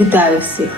Вітаю всіх!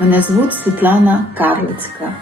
Мене звуть Світлана Карлицька.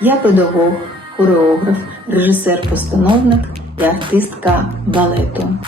Я педагог, хореограф, режисер-постановник і артистка балету.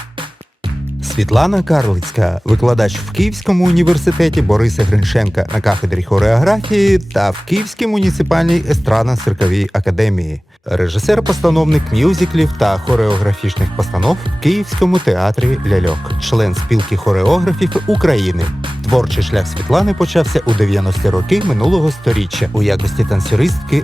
Світлана Карлицька, викладач в Київському університеті Бориса Гринченка на кафедрі хореографії та в Київській муніципальній естрадно-цирковій академії, режисер-постановник мюзиклів та хореографічних постанов в Київському театрі Ляльок, член спілки хореографів України. Творчий шлях Світлани почався у 90-ті роки минулого сторіччя у якості танцюристки,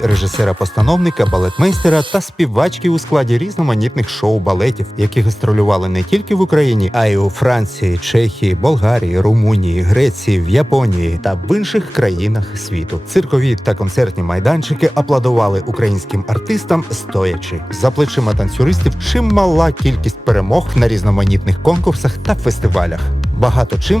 режисера-постановника, балетмейстера та співачки у складі різноманітних шоу-балетів, які гастролювали не тільки в Україні, а й у Франції, Чехії, Болгарії, Румунії, Греції, в Японії та в інших країнах світу. Циркові та концертні майданчики аплодували українським артистам стоячи. За плечима танцюристів чимала кількість перемог на різноманітних конкурсах та фестивалях. Багато чим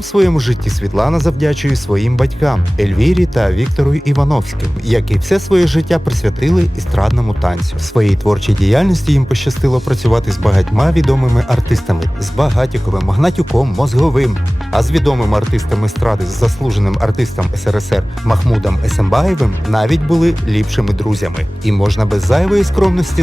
в своєму житті Світлана завдячує своїм батькам Ельвірі та Віктору Івановським, які все своє життя присвятили естрадному танцю. В своїй творчій діяльності їм пощастило працювати з багатьма відомими артистами з Багатіковим, Гнатюком, Мозговим, а з відомим артистом естради з заслуженим артистом СРСР Махмудом Есембаєвим навіть були ліпшими друзями. І можна без зайвої скромності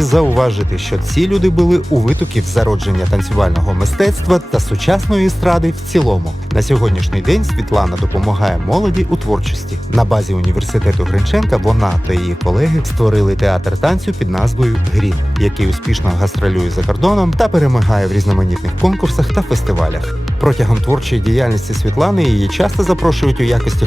зауважити, що ці люди були у витоків зародження танцювального мистецтва та сучасної естради в цілому. На сьогоднішній день Світлана допомагає молоді у творчості. На базі університету Гринченка вона та її колеги створили театр танцю під назвою Грін, який успішно гастролює за кордоном та перемагає в різноманітних конкурсах та фестивалях. Протягом творчої діяльності Світлани її часто запрошують у якості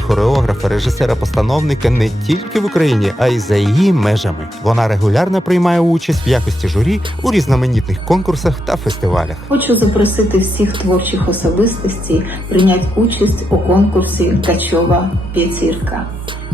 хореографа, режисера-постановника не тільки в Україні, а й за її межами. Вона регулярно приймає участь в якості журі у різноманітних конкурсах та фестивалях. Хочу запросити всіх творчих особистостей прийняти участь у конкурсі Качова П'ятірка.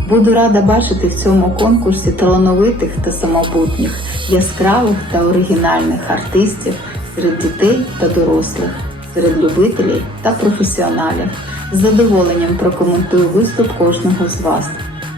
Буду рада бачити в цьому конкурсі талановитих та самобутніх, яскравих та оригінальних артистів серед дітей та дорослих, серед любителів та професіоналів. З задоволенням прокоментую виступ кожного з вас.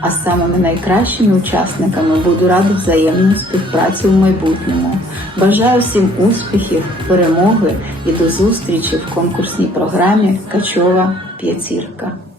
А самими найкращими учасниками буду рада взаємної співпраці в майбутньому. Бажаю всім успіхів, перемоги і до зустрічі в конкурсній програмі Качова П'ятірка.